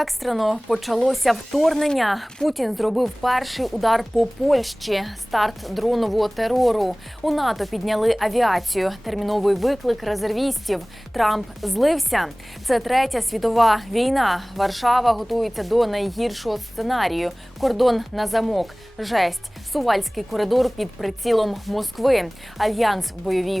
Екстрено почалося вторгнення. Путін зробив перший удар по Польщі. Старт дронового терору. У НАТО підняли авіацію. Терміновий виклик резервістів. Трамп злився. Це третя світова війна. Варшава готується до найгіршого сценарію. Кордон на замок. Жесть. Сувальський коридор під прицілом Москви. Альянс бойовій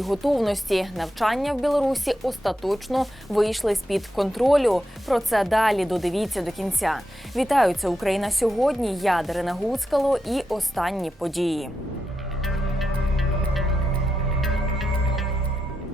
готовності. Навчання в Білорусі остаточно вийшли з під контролю. Про це далі додивіться до кінця. Вітаю, це Україна сьогодні. Я Дарина Гуцкало і останні події.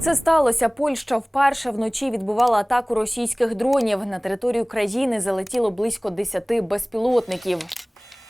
Це сталося. Польща вперше вночі відбувала атаку російських дронів. На територію країни залетіло близько 10 безпілотників.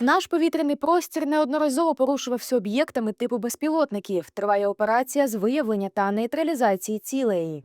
Наш повітряний простір неодноразово порушувався об'єктами типу безпілотників. Триває операція з виявлення та нейтралізації цілей.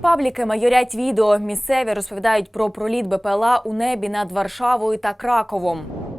Пабліки майорять відео. Місцеві розповідають про проліт БПЛА у небі над Варшавою та Краковом.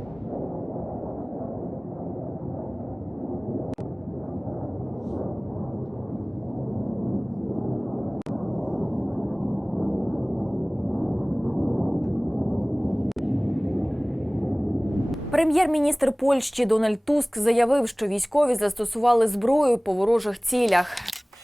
Прем'єр-міністр Польщі Дональд Туск заявив, що військові застосували зброю по ворожих цілях.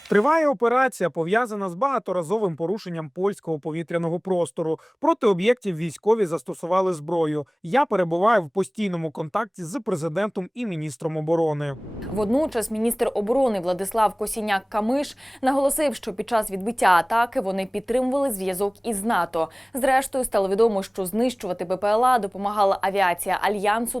Триває операція, пов'язана з багаторазовим порушенням польського повітряного простору. Проти об'єктів військові застосували зброю. Я перебуваю в постійному контакті з президентом і міністром оборони. Водночас міністр оборони Владислав Косіняк Камиш наголосив, що під час відбиття атаки вони підтримували зв'язок із НАТО. Зрештою, стало відомо, що знищувати БПЛА допомагала авіація Альянсу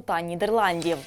та Нідерландів.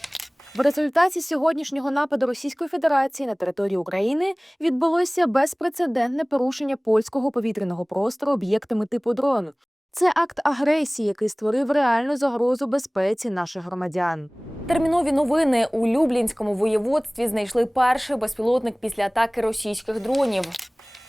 В результаті сьогоднішнього нападу Російської Федерації на територію України відбулося безпрецедентне порушення польського повітряного простору об'єктами типу дрон. Це акт агресії, який створив реальну загрозу безпеці наших громадян. Термінові новини у Люблінському воєводстві знайшли перший безпілотник після атаки російських дронів.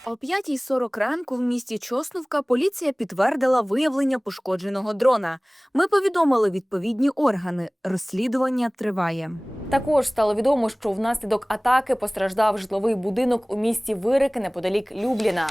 О 5.40 ранку в місті Чосновка поліція підтвердила виявлення пошкодженого дрона. Ми повідомили відповідні органи. Розслідування триває. Також стало відомо, що внаслідок атаки постраждав житловий будинок у місті Вирики неподалік Любліна.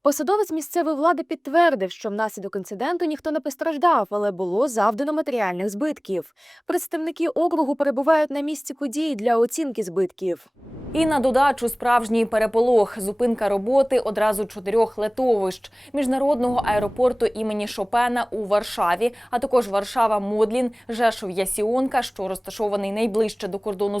Посадовець місцевої влади підтвердив, що внаслідок інциденту ніхто не постраждав, але було завдано матеріальних збитків. Представники округу перебувають на місці події для оцінки збитків. І на додачу справжній переполох. Зупинка роботи одразу чотирьох летовищ міжнародного аеропорту імені Шопена у Варшаві, а також Варшава Модлін, Жешов Ясіонка, що розташований найближче до кордону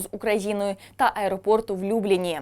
з Україною, та аеропорту в Любліні.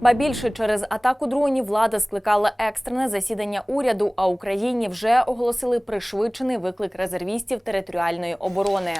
Ба більше через атаку дронів влада скликала екстрене засідання уряду. А Україні вже оголосили пришвидшений виклик резервістів територіальної оборони.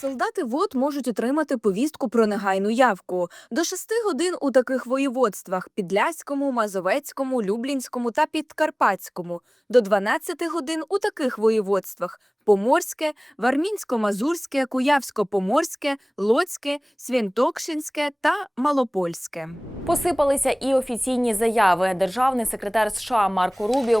Солдати ВОД можуть отримати повістку про негайну явку до 6 годин у таких воєводствах – Підляському, Мазовецькому, Люблінському та Підкарпатському, до 12 годин у таких воєводствах – Поморське, Вармінсько-Мазурське, Куявсько-Поморське, Лоцьке, Свінтокшинське та Малопольське. Посипалися і офіційні заяви. Державний секретар США Марко Рубіо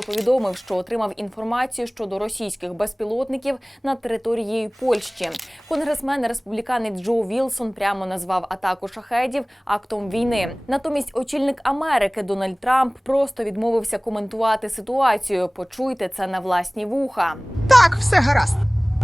повідомив, що отримав інформацію щодо російських безпілотників над територією Польщі. Конгресмен республіканець Джо Вілсон прямо назвав атаку шахедів актом війни. Натомість очільник Америки Дональд Трамп просто відмовився коментувати ситуацію. Почуйте це на власні вуха. Так, все гаразд.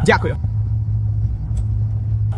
Дякую.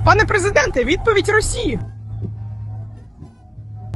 Пане президенте, відповідь Росії.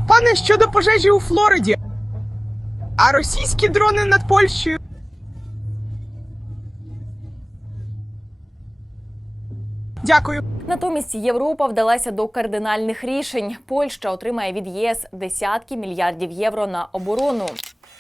Пане щодо пожежі у Флориді. А російські дрони над Польщею. Дякую. Натомість Європа вдалася до кардинальних рішень. Польща отримає від ЄС десятки мільярдів євро на оборону.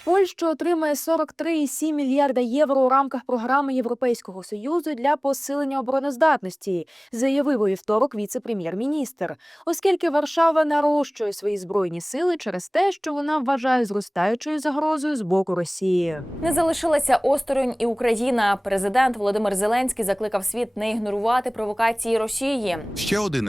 Польща отримає 43,7 мільярда євро у рамках програми Європейського союзу для посилення обороноздатності, заявив у вівторок віце-прем'єр-міністр, оскільки Варшава нарощує свої збройні сили через те, що вона вважає зростаючою загрозою з боку Росії. Не залишилася осторонь і Україна. Президент Володимир Зеленський закликав світ не ігнорувати провокації Росії. Ще один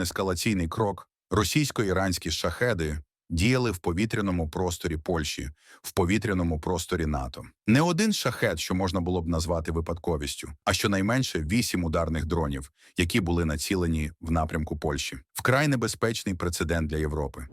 ескалаційний крок: російсько-іранські шахеди діяли в повітряному просторі Польщі, в повітряному просторі НАТО. Не один шахет, що можна було б назвати випадковістю, а щонайменше вісім ударних дронів, які були націлені в напрямку Польщі. Вкрай небезпечний прецедент для Європи.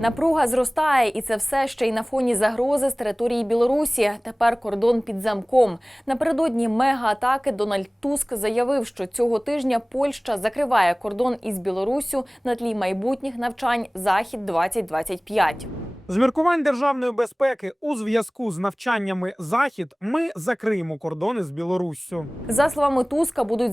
Напруга зростає, і це все ще й на фоні загрози з території Білорусі. Тепер кордон під замком. Напередодні мегаатаки Дональд Туск заявив, що цього тижня Польща закриває кордон із Білоруссю на тлі майбутніх навчань Захід 2025 З міркувань державної безпеки у зв'язку з навчаннями Захід ми закриємо кордони з Білоруссю. За словами Туска, будуть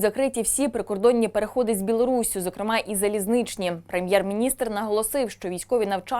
закриті всі прикордонні переходи з Білоруссю, зокрема і залізничні. Прем'єр-міністр наголосив, що військові навчання,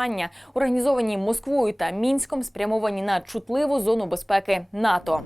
організовані Москвою та Мінськом, спрямовані на чутливу зону безпеки НАТО.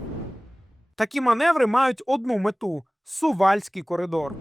Такі маневри мають одну мету сувальський коридор.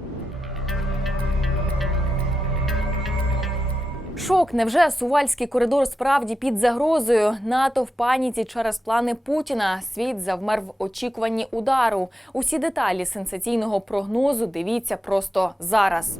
Шок, невже сувальський коридор справді під загрозою? НАТО в паніці через плани Путіна. Світ завмер в очікуванні удару. Усі деталі сенсаційного прогнозу дивіться просто зараз.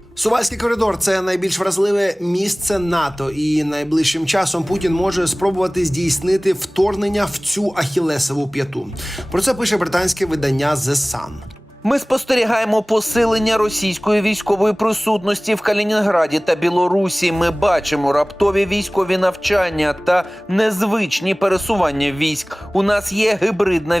Сувальський коридор це найбільш вразливе місце НАТО, і найближчим часом Путін може спробувати здійснити вторгнення в цю ахілесову п'яту. Про це пише британське видання The Sun. Ми спостерігаємо посилення російської військової присутності в Калінінграді та Білорусі. Ми бачимо раптові військові навчання та незвичні пересування військ. У нас є гибридна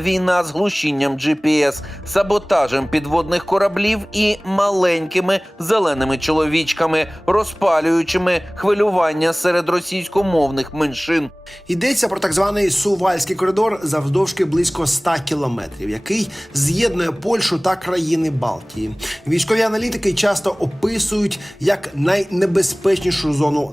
війна з глушінням GPS, саботажем підводних кораблів і маленькими зеленими чоловічками, розпалюючими хвилювання серед російськомовних меншин. Йдеться про так званий Сувальський коридор завдовжки близько 100 кілометрів, який з'єднує Польщу та країни Балтії. Військові аналітики часто описують як найнебезпечнішу зону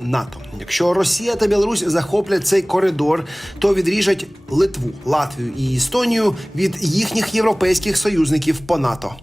НАТО. Якщо Росія та Білорусь захоплять цей коридор, то відріжать Литву, Латвію і Естонію від їхніх європейських союзників по НАТО.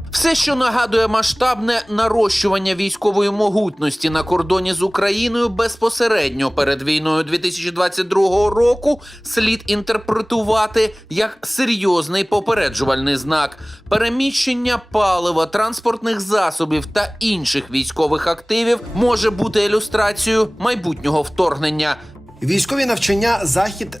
Все, що нагадує масштабне нарощування військової могутності на кордоні з Україною безпосередньо перед війною 2022 року, слід інтерпретувати як серйозний попереджувальний знак. Переміщення палива, транспортних засобів та інших військових активів може бути ілюстрацією майбутнього вторгнення. Військові навчання Захід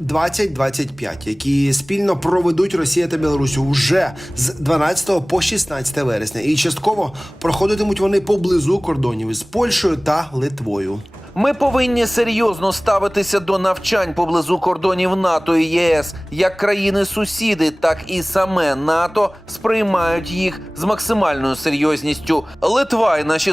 2025 які спільно проведуть Росія та Білорусь уже з 12 по 16 вересня, і частково проходитимуть вони поблизу кордонів з Польщею та Литвою. Ми повинні серйозно ставитися до навчань поблизу кордонів НАТО і ЄС. Як країни-сусіди, так і саме НАТО сприймають їх з максимальною серйозністю. Литва і наші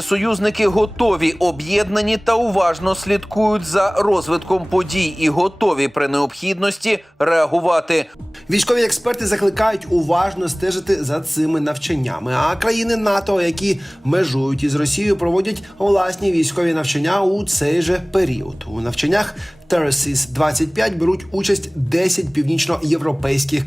союзники готові об'єднані та уважно слідкують за розвитком подій і готові при необхідності реагувати. Військові експерти закликають уважно стежити за цими навчаннями. А країни НАТО, які межують із Росією, проводять власні військові навчання у цей же період. У навчаннях Terraces 25 беруть участь 10 північноєвропейських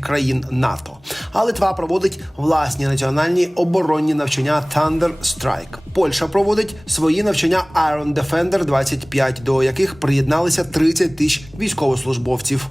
країн НАТО. А Литва проводить власні національні оборонні навчання Thunder Strike. Польща проводить свої навчання Iron Defender 25, до яких приєдналися 30 тисяч військовослужбовців.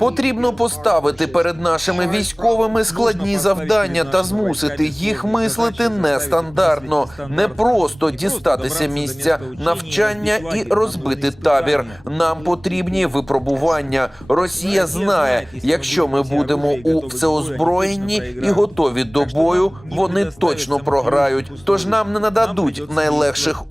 Потрібно поставити перед нашими військовими складні завдання та змусити їх мислити нестандартно, не просто дістатися місця навчання і розбити табір. Нам потрібні випробування. Росія знає, якщо ми будемо у всеозброєнні і готові до бою, вони точно програють. Тож нам не нададуть найлегших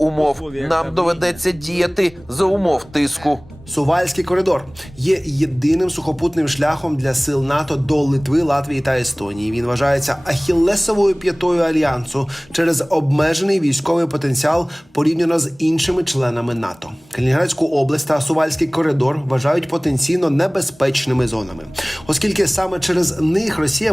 умов. Нам доведеться діяти за умов тиску. Сувальський коридор є єдиним сухопутним шляхом для сил НАТО до Литви, Латвії та Естонії. Він вважається ахіллесовою п'ятою альянсу через обмежений військовий потенціал порівняно з іншими членами НАТО. Калінінградську область та Сувальський коридор вважають потенційно небезпечними зонами, оскільки саме через них Росія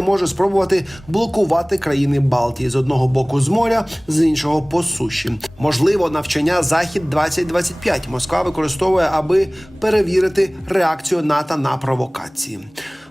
може спробувати блокувати країни Балтії з одного боку з моря, з іншого по суші. Можливо, навчання Захід 2025 Москва використовує, аби перевірити реакцію НАТО на провокації.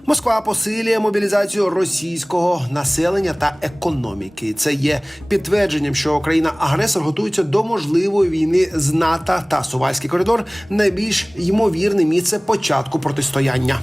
Москва посилює мобілізацію російського населення та економіки. Це є підтвердженням, що Україна-агресор готується до можливої війни з НАТО та Сувальський коридор найбільш ймовірне місце початку протистояння.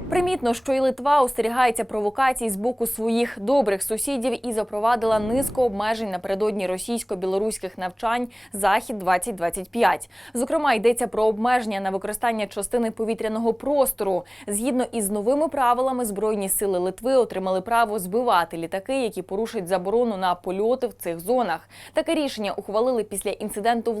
Помітно, що і Литва остерігається провокацій з боку своїх добрих сусідів і запровадила низку обмежень напередодні російсько-білоруських навчань Захід 2025 Зокрема, йдеться про обмеження на використання частини повітряного простору. Згідно із новими правилами, збройні сили Литви отримали право збивати літаки, які порушать заборону на польоти в цих зонах. Таке рішення ухвалили після інциденту в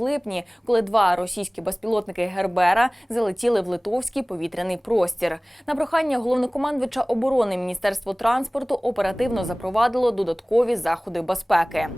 липні, коли два російські безпілотники Гербера залетіли в литовський повітряний простір. На прохання головнокомандувача оборони Міністерство транспорту оперативно запровадило додаткові заходи безпеки.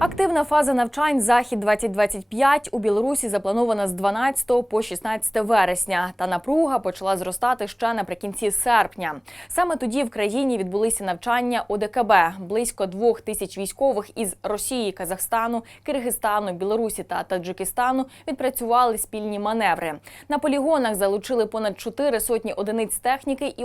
Активна фаза навчань Захід 2025 у Білорусі запланована з 12 по 16 вересня. Та напруга почала зростати ще наприкінці серпня. Саме тоді в країні відбулися навчання ОДКБ. Близько двох тисяч військових із Росії, Казахстану, Киргизстану, Білорусі та Таджикистану відпрацювали спільні маневри. На полігонах залучили понад чотири сотні одиниць техніки і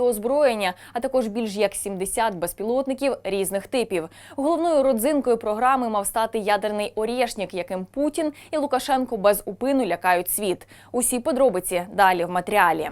озброєння, а також більш як 70 безпілотників різних типів. Головною родзинкою програми мав стати ядерний орєшнік, яким Путін і Лукашенко без упину лякають світ. Усі подробиці далі в матеріалі.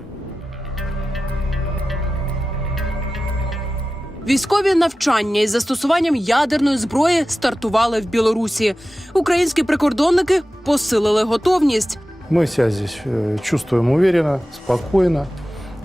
Військові навчання із застосуванням ядерної зброї стартували в Білорусі. Українські прикордонники посилили готовність. Мы себя здесь э, чувствуем уверенно, спокойно.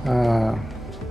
Э,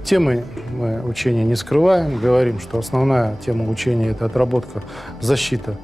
Темы мы учения не скрываем. Говорим, что основная тема учения – это отработка, защита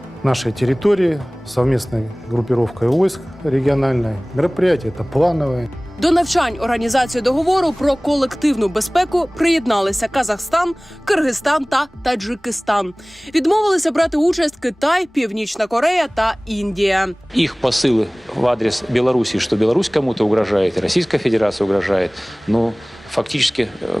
нашей территории совместной группировкой войск региональной. Мероприятие это плановое. До навчань організації договору про колективну безпеку приєдналися Казахстан, Киргизстан та Таджикистан. Відмовилися брати участь Китай, Північна Корея та Індія. их посылы в адрес Беларуси, что Беларусь кому-то угрожает, и Российская Федерация угрожает, ну, фактически э,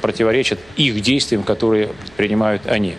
противоречат их действиям, которые предпринимают они.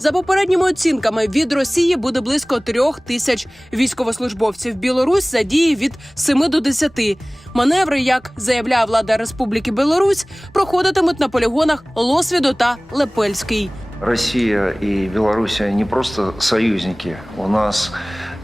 За попередніми оцінками від Росії буде близько трьох тисяч військовослужбовців. Білорусь задіє від 7 до 10. Маневри, як заявляє влада Республіки Білорусь, проходитимуть на полігонах Лосвіду та Лепельський. Россия и Белоруссия не просто союзники. У нас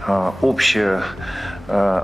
а,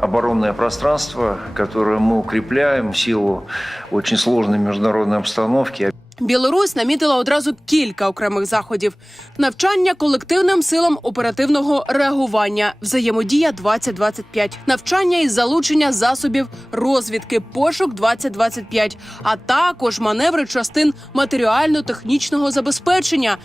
оборонное пространство, которое мы укрепляем в силу очень сложной международной обстановки. Білорусь намітила одразу кілька окремих заходів: навчання колективним силам оперативного реагування, взаємодія 2025 навчання із залучення засобів розвідки, пошук 2025 а також маневри частин матеріально-технічного забезпечення,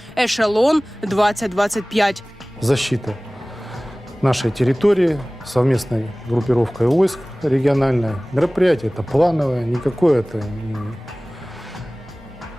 ешелон 2025 Защита нашей территории совместной группировкой войск региональной. Мероприятие это плановое, никакое это не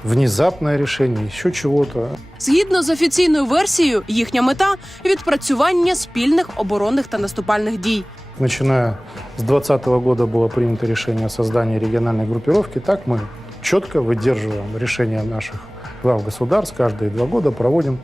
внезапное решение, еще чего-то. Згідно з офіційною версією, їхня мета відпрацювання спільних оборонних та наступальних дій. Начиная с 2020 года было принято решение о создании региональной группировки. Так мы четко выдерживаем решения наших глав государств. Каждые два года проводим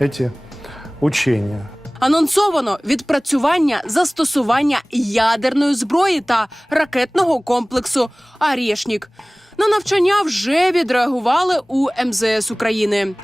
эти учения. Анонсовано відпрацювання застосування ядерної зброї та ракетного комплексу «Арєшнік». На навчання вже відреагували у МЗС України.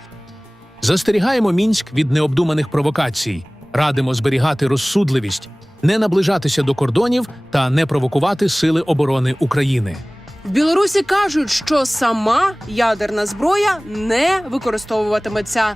Застерігаємо Мінськ від необдуманих провокацій, радимо зберігати розсудливість, не наближатися до кордонів та не провокувати сили оборони України. В Білорусі кажуть, що сама ядерна зброя не використовуватиметься.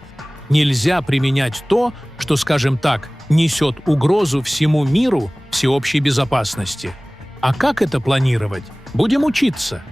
Нельзя применять то, что, скажем так, несет угрозу всему миру, всеобщей безопасности. А как это планировать? Будем учиться.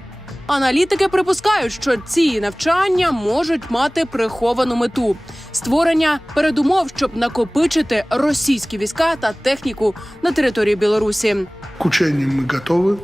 Аналітики припускають, що ці навчання можуть мати приховану мету створення передумов, щоб накопичити російські війська та техніку на території Білорусі. К учениям мы готовы,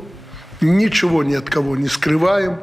ничего ни от кого не скрываем.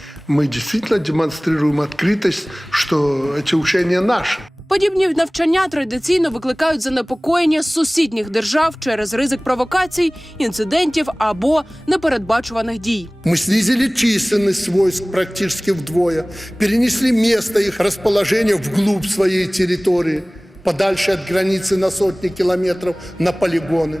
Мы действительно демонстрируем открытость, что эти учения наши. Подібні навчання традиційно викликають занепокоєння сусідніх держав через ризик провокацій, інцидентів або непередбачуваних дій. Мы снизили численность войск практически вдвое, перенесли место их расположения вглубь своей территории, подальше от границы на сотни километров, на полигоны.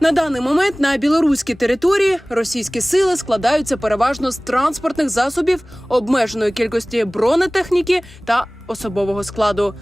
На даний момент на білоруській території російські сили складаються переважно з транспортних засобів, обмеженої кількості бронетехніки та особового складу.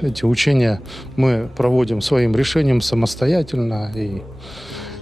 Эти учения мы проводим своим решением самостоятельно и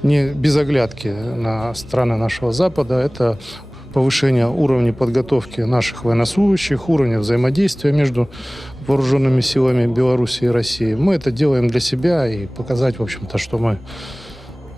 не без оглядки на страны нашего Запада. Это повышение уровня подготовки наших военнослужащих, уровня взаимодействия между вооруженными силами Беларуси и России. Мы это делаем для себя и показать, в общем-то, что мы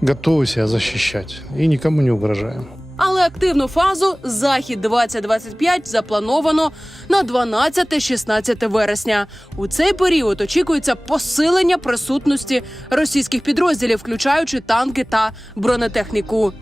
готовы себя защищать и никому не угрожаем. Але активну фазу захід 2025 заплановано на 12-16 вересня. У цей період очікується посилення присутності російських підрозділів, включаючи танки та бронетехніку.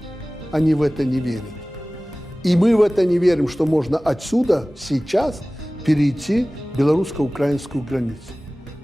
Они в это не верят. И мы в это не верим, что можно отсюда сейчас перейти белорусско-украинскую границу.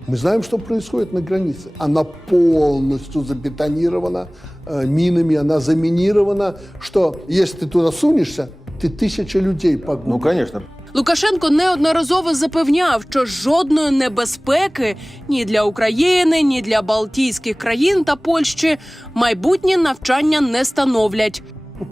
Мы знаем, что происходит на границе. Она полностью забетонирована э, минами, она заминирована, что если ты туда сунешься, ты тысяча людей погубишь. Ну, конечно. Лукашенко неодноразово запевняв, що жодної небезпеки ні для України, ні для Балтійських країн та Польщі майбутнє навчання не становлять.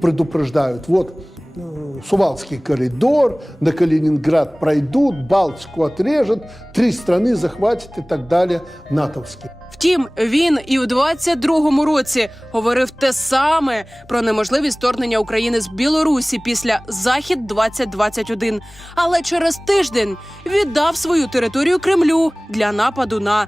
предупреждают, вот э, Сувалский коридор, на Калининград пройдут, Балтику отрежут, три страны захватят и так далее, натовские. Втім, він і у 22-му році говорив те саме про неможливість вторгнення України з Білорусі після захід 2021 Але через тиждень віддав свою територію Кремлю для нападу на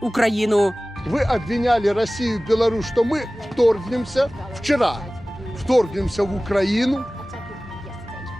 Україну. Вы обвиняли Россию и Беларусь, что мы вторгнемся вчера, вторгнемся в Украину,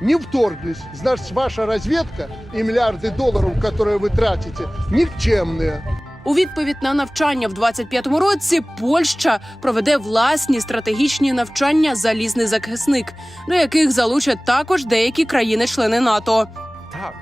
не вторглись. Значит, ваша разведка и миллиарды долларов, которые вы тратите, никчемные. У відповідь на навчання в 25-му році Польща проведе власні стратегічні навчання Залізний захисник, до яких залучать також деякі країни-члени НАТО.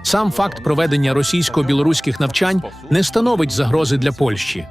Сам факт проведення російсько-білоруських навчань не становить загрози для Польщі.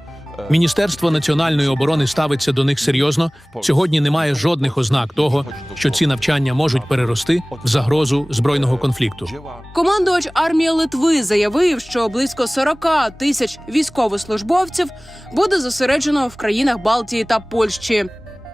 Міністерство національної оборони ставиться до них серйозно. Сьогодні немає жодних ознак того, що ці навчання можуть перерости в загрозу збройного конфлікту. Командувач армії Литви заявив, що близько 40 тисяч військовослужбовців буде зосереджено в країнах Балтії та Польщі.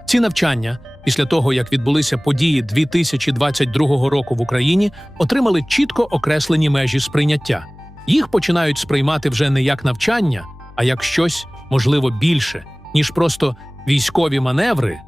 Ці навчання, після того як відбулися події 2022 року в Україні, отримали чітко окреслені межі сприйняття. Їх починають сприймати вже не як навчання, а як щось можливо більше, ніж просто військові маневри.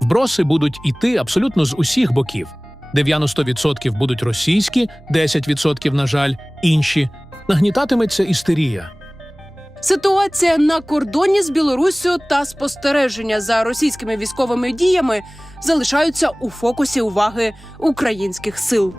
Вброси будуть іти абсолютно з усіх боків. 90% будуть російські, 10%, на жаль, інші. Нагнітатиметься істерія. Ситуація на кордоні з Білоруссю та спостереження за російськими військовими діями залишаються у фокусі уваги українських сил.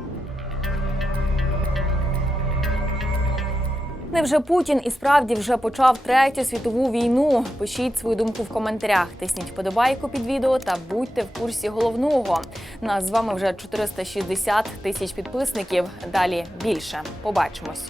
Невже Путін і справді вже почав третю світову війну? Пишіть свою думку в коментарях, тисніть вподобайку під відео та будьте в курсі головного. Нас з вами вже 460 тисяч підписників. Далі більше. Побачимось.